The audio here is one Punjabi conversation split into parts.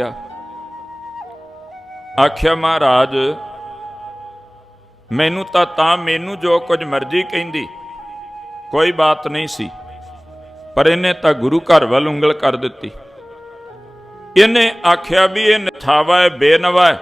ਆ ਆਖਿਆ, ਮਹਾਰਾਜ, ਮੈਨੂੰ ਤਾਂ ਤਾਂ ਮੈਨੂੰ ਜੋ ਕੁਝ ਮਰਜ਼ੀ ਕਹਿੰਦੀ, ਕੋਈ ਬਾਤ ਨਹੀਂ ਸੀ, ਪਰ ਇਹਨੇ ਤਾਂ ਗੁਰੂ ਘਰ ਵੱਲ ਉਂਗਲ ਕਰ ਦਿੱਤੀ। ਇਹਨੇ ਆਖਿਆ ਵੀ ਇਹ ਨਿਥਾਵਾ ਹੈ, ਬੇਨਵਾ ਹੈ।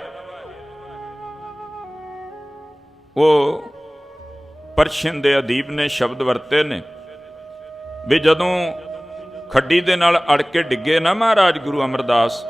ਉਹ ਪਰਸ਼ੀਅਨ ਦੇ ਅਦੀਬ ਨੇ ਸ਼ਬਦ ਵਰਤੇ ਨੇ, ਵੀ ਜਦੋਂ ਖੱਡੀ ਦੇ ਨਾਲ ਅੜ ਕੇ ਡਿੱਗੇ ਨਾ ਮਹਾਰਾਜ ਗੁਰੂ ਅਮਰਦਾਸ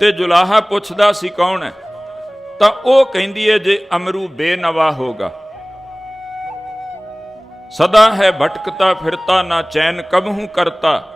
ਤੇ ਜੁਲਾਹਾ ਪੁੱਛਦਾ ਸੀ ਕੌਣ ਹੈ? ਤਾਂ ਉਹ ਕਹਿੰਦੀ ਹੈ ਜੇ ਅਮਰੂ ਬੇਨਵਾ ਹੋਗਾ ਸਦਾ ਹੈ ਭਟਕਤਾ, ਫਿਰਤਾ ਨਾ ਚੈਨ, ਕਬਹੂ ਕਰਤਾ।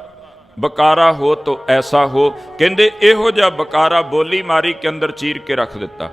ਬਕਾਰਾ ਹੋ ਤੋ ਐਸਾ ਹੋ। ਕਹਿੰਦੇ ਇਹੋ ਜਿਹਾ ਬਕਾਰਾ ਬੋਲੀ ਮਾਰੀ ਕੇ ਅੰਦਰ ਚੀਰ ਕੇ ਰੱਖ ਦਿੱਤਾ।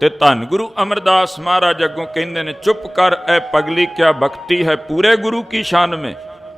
ਤੇ ਧੰਨ ਗੁਰੂ ਅਮਰਦਾਸ ਮਹਾਰਾਜ ਅੱਗੋਂ ਕਹਿੰਦੇ ਨੇ, ਚੁੱਪ ਕਰ, ਐ ਪਗਲੀ ਕਿਆ ਬਖਤੀ ਹੈ? ਪੂਰੇ ਗੁਰੂ ਕੀ ਸ਼ਾਨ ਮੇ?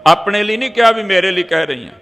ਆਪਣੇ ਲਈ ਨਹੀਂ ਕਿਹਾ ਵੀ ਮੇਰੇ ਲਈ ਕਹਿ ਰਹੀ ਹੈ?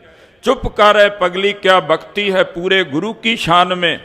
ਚੁੱਪ ਕਰ ਐ ਪਗਲੀ, ਕਿਆ ਬਖਤੀ ਹੈ ਪੂਰੇ ਗੁਰੂ ਕੀ ਸ਼ਾਨ ਮੇ?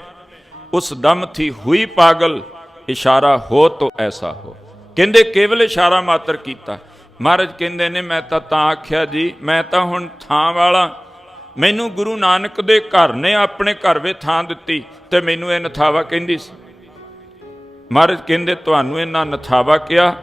ਉਸ ਦਮ ਥੀ ਹੋਈ ਪਾਗਲ, ਇਸ਼ਾਰਾ ਹੋ ਤੋ ਐਸਾ ਹੋ। ਕਹਿੰਦੇ, ਕੇਵਲ ਇਸ਼ਾਰਾ ਮਾਤਰ ਕੀਤਾ। ਮਹਾਰਾਜ ਕਹਿੰਦੇ ਨੇ, ਮੈਂ ਤਾਂ ਤਾਂ ਆਖਿਆ ਜੀ, ਮੈਂ ਤਾਂ ਹੁਣ ਥਾਂ ਵਾਲਾ। ਮੈਨੂੰ ਗੁਰੂ ਨਾਨਕ ਦੇ ਘਰ ਨੇ ਆਪਣੇ ਘਰ ਵੇ ਥਾਂ ਦਿੱਤੀ ਤੇ ਮੈਨੂੰ ਇਹ ਨਥਾਵਾ ਕਹਿੰਦੀ ਸੀ। ਮਹਾਰਾਜ ਕਹਿੰਦੇ, ਤੁਹਾਨੂੰ ਇਹਨਾਂ ਨਥਾਵਾ ਕਿਹਾ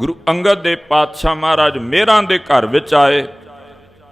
ਗੁਰੂ ਅੰਗਦ ਦੇ ਪਾਤਸ਼ਾਹ ਮਹਾਰਾਜ ਮੇਰਾਂ ਦੇ ਘਰ ਵਿੱਚ ਆਏ।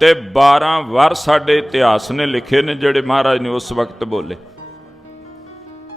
ਤੇ 12 ਵਾਰ ਸਾਡੇ ਇਤਿਹਾਸ ਨੇ ਲਿਖੇ ਨੇ ਜਿਹੜੇ ਮਹਾਰਾਜ ਨੇ ਉਸ ਵਕਤ ਬੋਲੇ।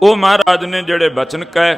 ਉਹ ਮਹਾਰਾਜ ਨੇ ਜਿਹੜੇ ਬਚਨ ਕਹੇ,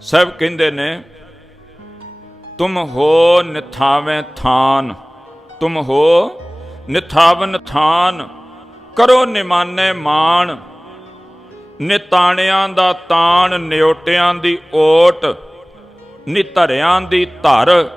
ਸਭ ਕਹਿੰਦੇ ਨੇ, ਤੁਮ ਹੋ ਨਿਥਾਵੇਂ ਥਾਨ, ਤੁਮ ਹੋ ਨਿਥਾਵਨ ਥਾਨ, ਕਰੋ ਨਿਮਾਨੇ ਮਾਣ, ਨਿਤਾਣਿਆਂ ਦਾ ਤਾਣ ਨਿਓਟਿਆਂ ਦੀ ਓਟ, ਨਿਧਰਿਆਂ ਦੀ ਧਰ,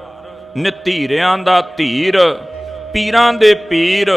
ਨਿਧੀਰਿਆਂ ਦਾ ਧੀਰ ਪੀਰਾਂ ਦੇ ਪੀਰ।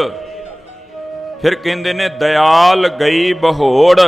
ਫਿਰ ਕਹਿੰਦੇ ਨੇ, ਦਇਆਲ ਗਈ ਬਹੋੜ,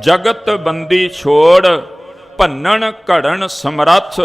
ਜਗਤ ਬੰਦੀ ਛੋੜ, ਭੰਨਣ ਘੜਨ ਸਮਰੱਥ,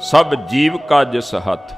ਸਭ ਜੀਵ ਕਾ ਜਿਸ ਹੱਥ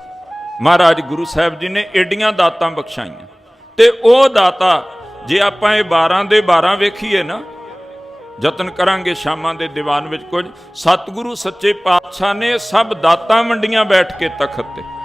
ਮਹਾਰਾਜ ਗੁਰੂ ਸਾਹਿਬ ਜੀ ਨੇ ਏਡੀਆਂ ਦਾਤਾਂ ਬਖਸ਼ਾਈਆਂ। ਤੇ ਉਹ ਦਾਤਾ, ਜੇ ਆਪਾਂ ਇਹ 12 ਦੇ 12 ਵੇਖੀਏ ਨਾ, ਯਤਨ ਕਰਾਂਗੇ ਸ਼ਾਮਾਂ ਦੇ ਦੀਵਾਨ ਵਿੱਚ ਕੁਝ, ਸਤਿਗੁਰੂ ਸੱਚੇ ਪਾਤਸ਼ਾਹ ਨੇ ਸਭ ਦਾਤਾਂ ਮੰਡੀਆਂ ਬੈਠ ਕੇ ਤਖਤ ਤੇ।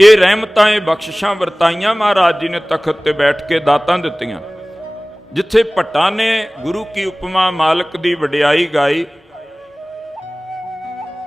ਇਹ ਰਹਿਮਤਾਂ, ਇਹ ਬਖਸ਼ਿਸ਼ਾਂ ਵਰਤਾਈਆਂ ਮਹਾਰਾਜ ਜੀ ਨੇ ਤਖਤ ਤੇ ਬੈਠ ਕੇ ਦਾਤਾਂ ਦਿੱਤੀਆਂ। ਜਿੱਥੇ ਭੱਟਾਂ ਨੇ ਗੁਰੂ ਕੀ ਉਪਮਾ ਮਾਲਕ ਦੀ ਵਡਿਆਈ ਗਾਈ,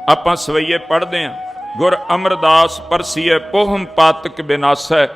ਆਪਾਂ ਸਵਈਏ ਪੜ੍ਹਦੇ ਆਂ। ਗੁਰ ਅਮਰਦਾਸ ਪਰਸੀਏ ਪੋਹਮ ਪਾਤਕ ਬਿਨਾਸੈ,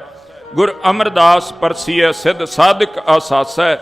ਗੁਰ ਅਮਰਦਾਸ ਪਰਸੀਏ ਸਿਧ ਸਾਧਕ ਆਸਾਸੈ,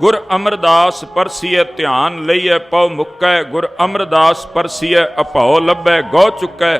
ਗੁਰ ਅਮਰਦਾਸ ਪਰਸੀਏ ਧਿਆਨ ਲਈਏ ਪਉ ਮੁੱਕੈ, ਗੁਰ ਅਮਰਦਾਸ ਪਰਸੀਏ ਅਭਉ ਲੱਭੈ ਗਉ ਚੁੱਕੈ।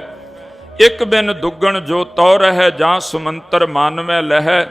ਇਕ ਬਿਨ ਦੁੱਗਣ ਜੋ ਤਉ ਰਹਿ ਜਾਂ ਸੁਮੰਤਰ ਮਾਨਵੈ ਲਹਿ,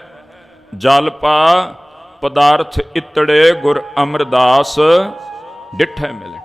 ਜਲ ਪਦਾਰਥ ਇਤੜੇ ਗੁਰ ਅਮਰਦਾਸ ਡਿਠੈ ਮਿਲੇ।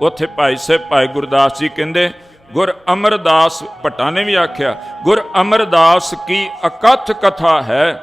ਉੱਥੇ ਭਾਈ ਸਾਹਿਬ, ਭਾਈ ਗੁਰਦਾਸ ਜੀ ਕਹਿੰਦੇ, ਗੁਰ ਅਮਰਦਾਸ, ਭੱਟਾ ਨੇ ਵੀ ਆਖਿਆ, ਗੁਰ ਅਮਰਦਾਸ ਕੀ ਅਕਥ ਕਥਾ ਹੈ?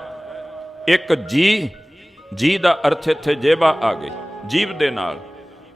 ਇੱਕ ਜੀ ਜੀ ਦਾ ਅਰਥ ਇੱਥੇ ਜੇਬਾ ਆ ਗਈ ਜੀਵ ਦੇ ਨਾਲ।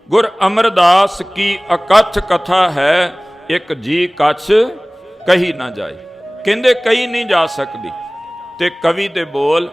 ਗੁਰ ਅਮਰਦਾਸ ਕੀ ਅਕਥ ਕਥਾ ਹੈ? ਇੱਕ ਜੀ ਕੱਛ ਕਹੀ ਨਾ ਜਾਏ। ਕਹਿੰਦੇ ਕਹੀ ਨਹੀਂ ਜਾ ਸਕਦੀ। ਤੇ ਕਵੀ ਦੇ ਬੋਲ,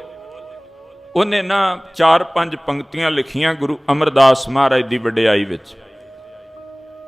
ਉਹਨੇ ਨਾ ਚਾਰ ਪੰਜ ਪੰਕਤੀਆਂ ਲਿਖੀਆਂ ਗੁਰੂ ਅਮਰਦਾਸ ਮਹਾਰਾਜ ਦੀ ਵਡਿਆਈ ਵਿੱਚ।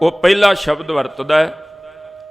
ਉਹ ਪਹਿਲਾ ਸ਼ਬਦ ਵਰਤਦਾ ਹੈ,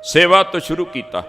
ਸੇਵਾ ਤੋਂ ਸ਼ੁਰੂ ਕੀਤਾ।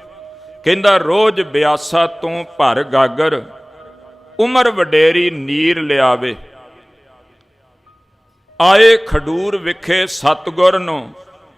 ਕਹਿੰਦਾ, ਰੋਜ਼ ਬਿਆਸਾ ਤੋਂ ਭਰ ਗਾਗਰ, ਉਮਰ ਵਡੇਰੀ ਨੀਰ ਲਿਆਵੇ। ਆਏ ਖਡੂਰ ਵਿਖੇ ਸਤਗੁਰ ਨੂੰ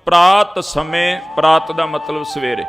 ਪ੍ਰਾਤ ਸਮੇਂ, ਪ੍ਰਾਤ ਦਾ ਮਤਲਬ ਸਵੇਰੇ।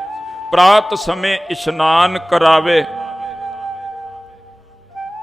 ਪ੍ਰਾਤ ਸਮੇਂ ਇਸ਼ਨਾਨ ਕਰਾਵੇ।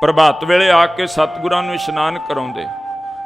ਪ੍ਰਭਾਤ ਵੇਲੇ ਆ ਕੇ ਸਤਿਗੁਰਾਂ ਨੂੰ ਇਸ਼ਨਾਨ ਕਰਾਉਂਦੇ।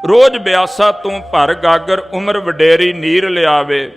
ਰੋਜ਼ ਬਿਆਸਾ ਤੋਂ ਭਰ ਗਾਗਰ, ਉਮਰ ਵਡੇਰੀ, ਨੀਰ ਲਿਆਵੇ।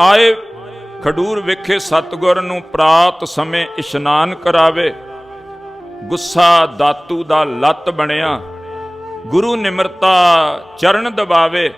ਆਏ ਖਡੂਰ ਵਿਖੇ ਸਤਗੁਰ ਨੂੰ ਪ੍ਰਾਤ ਸਮੇਂ ਇਸ਼ਨਾਨ ਕਰਾਵੇ। ਗੁੱਸਾ ਦਾਤੂ ਦਾ ਲੱਤ ਬਣਿਆ। ਗੁਰੂ ਨਿਮਰਤਾ ਚਰਨ ਦਬਾਵੇ।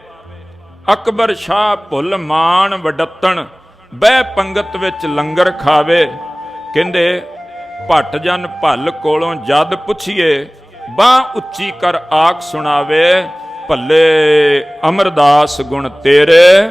ਅਕਬਰ ਸ਼ਾਹ ਭੁੱਲ ਮਾਨ ਵਡੱਤਣ, ਬਹਿ ਪੰਗਤ ਵਿੱਚ ਲੰਗਰ ਖਾਵੇ। ਕਹਿੰਦੇ, ਭੱਟ ਜਨ ਭੱਲ ਕੋਲੋਂ ਜਦ ਪੁੱਛੀਏ, ਬਾਹ ਉੱਚੀ ਕਰ ਆਖ ਸੁਣਾਵੇ, ਭੱਲੇ ਅਮਰਦਾਸ ਗੁਣ ਤੇਰੇ,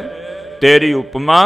ਤੇਰੀ ਉਪਮਾ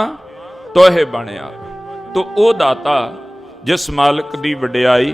ਤੋਹੇ ਬਣਿਆ। ਤੋ ਉਹ ਦਾਤਾ ਜਿਸ ਮਾਲਕ ਦੀ ਵਡਿਆਈ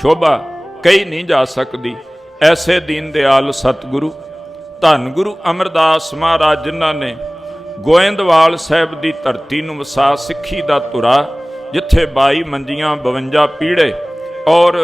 ਸ਼ੋਭਾ ਕਹੀ ਨਹੀਂ ਜਾ ਸਕਦੀ, ਐਸੇ ਦੀਨ ਦਿਆਲ ਸਤਿਗੁਰੂ ਧੰਨ ਗੁਰੂ ਅਮਰਦਾਸ ਮਹਾਰਾਜ ਜਿਨ੍ਹਾਂ ਨੇ ਗੋਇੰਦਵਾਲ ਸਾਹਿਬ ਦੀ ਧਰਤੀ ਨੂੰ ਵਸਾ ਸਿੱਖੀ ਦਾ ਧੁਰਾ, ਜਿੱਥੇ 22 ਮੰਜੀਆਂ 52 ਪੀੜੇ ਔਰ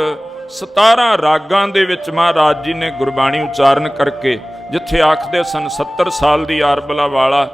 17 ਰਾਗਾਂ ਦੇ ਵਿੱਚ ਮਹਾਰਾਜ ਜੀ ਨੇ ਗੁਰਬਾਣੀ ਉਚਾਰਨ ਕਰਕੇ, ਜਿੱਥੇ ਆਖਦੇ ਸਨ 70 ਸਾਲ ਦੀ ਆਰਬਲਾ ਵਾਲਾ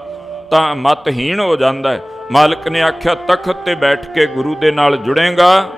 ਤਾਂ ਮਤਹੀਣ ਹੋ ਜਾਂਦਾ ਹੈ। ਮਾਲਕ ਨੇ ਆਖਿਆ, ਤਖਤ ਤੇ ਬੈਠ ਕੇ ਗੁਰੂ ਦੇ ਨਾਲ ਜੁੜੇਗਾ,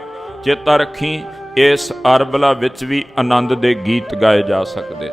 ਚੇਤਾ ਰੱਖੀ ਇਸ ਅਰਬਲਾ ਵਿੱਚ ਵੀ ਆਨੰਦ ਦੇ ਗੀਤ ਗਾਏ ਜਾ ਸਕਦੇ।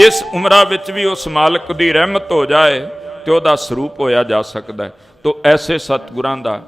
ਇਸ ਉਮਰਾਂ ਵਿੱਚ ਵੀ ਉਸ ਮਾਲਕ ਦੀ ਰਹਿਮਤ ਹੋ ਜਾਏ ਤੇ ਉਹਦਾ ਸਰੂਪ ਹੋਇਆ ਜਾ ਸਕਦਾ ਹੈ। ਤੋ ਐਸੇ ਸਤਿਗੁਰਾਂ ਦਾ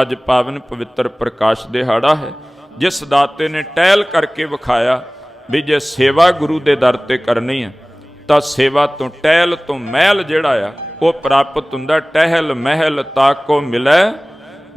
ਅੱਜ ਪਾਵਨ ਪਵਿੱਤਰ ਪ੍ਰਕਾਸ਼ ਦਿਹਾੜਾ ਹੈ। ਜਿਸ ਦਾਤੇ ਨੇ ਟਹਿਲ ਕਰਕੇ ਵਿਖਾਇਆ ਵੀ ਜੇ ਸੇਵਾ ਗੁਰੂ ਦੇ ਦਰ ਤੇ ਕਰਨੀ ਹੈ, ਤਾਂ ਸੇਵਾ ਤੋਂ ਟਹਿਲ ਤੋਂ ਮਹਿਲ ਜਿਹੜਾ ਆ, ਉਹ ਪ੍ਰਾਪਤ ਹੁੰਦਾ ਟਹਿਲ ਮਹਿਲ ਤਾਕੋ ਮਿਲੈ,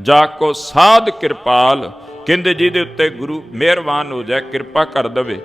ਜਾ ਕੋ ਸਾਧ ਕਿਰਪਾਲ। ਕਹਿੰਦੇ ਜਿਹਦੇ ਉੱਤੇ ਗੁਰੂ ਮਿਹਰਬਾਨ ਹੋ ਜਾਏ, ਕਿਰਪਾ ਕਰ ਦਵੇ।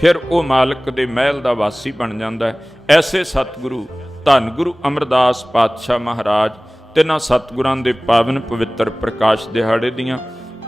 ਫਿਰ ਉਹ ਮਾਲਕ ਦੇ ਮਹਿਲ ਦਾ ਵਾਸੀ ਬਣ ਜਾਂਦਾ ਹੈ। ਐਸੇ ਸਤਿਗੁਰੂ ਧੰਨ ਗੁਰੂ ਅਮਰਦਾਸ ਪਾਤਸ਼ਾਹ ਮਹਾਰਾਜ, ਤਿੰਨਾਂ ਸਤਿਗੁਰਾਂ ਦੇ ਪਾਵਨ ਪਵਿੱਤਰ ਪ੍ਰਕਾਸ਼ ਦਿਹਾੜੇ ਦੀਆਂ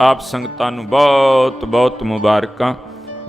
ਆਪ ਸੰਗਤਾਂ ਨੂੰ ਬਹੁਤ ਬਹੁਤ ਮੁਬਾਰਕਾਂ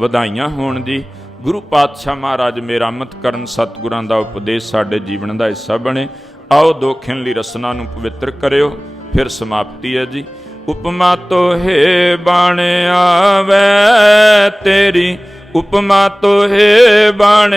ਵਧਾਈਆਂ ਹੋਣ ਜੀ। ਗੁਰੂ ਪਾਤਸ਼ਾਹ ਮਹਾਰਾਜ ਮੇਰਾਮਤ ਕਰਨ ਸਤਿਗੁਰਾਂ ਦਾ ਉਪਦੇਸ਼ ਸਾਡੇ ਜੀਵਨ ਦਾ ਹਿੱਸਾ ਬਣੇ। ਆਓ ਦੋਖਿੰ ਲਈ ਰਸਨਾ ਨੂੰ ਪਵਿੱਤਰ ਕਰਿਓ, ਫਿਰ ਸਮਾਪਤੀ ਹੈ ਜੀ। ਉਪਮਾ ਤੋਹੇ ਬਾਣ ਆਵੇ ਤੇਰੀ ਉਪਮਾ ਤੋਹੇ ਬਾਣ